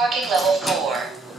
Parking level 4.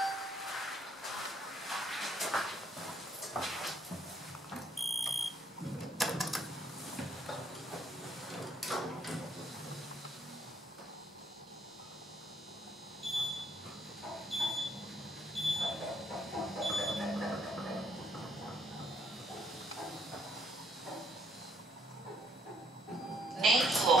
Nate Floyd.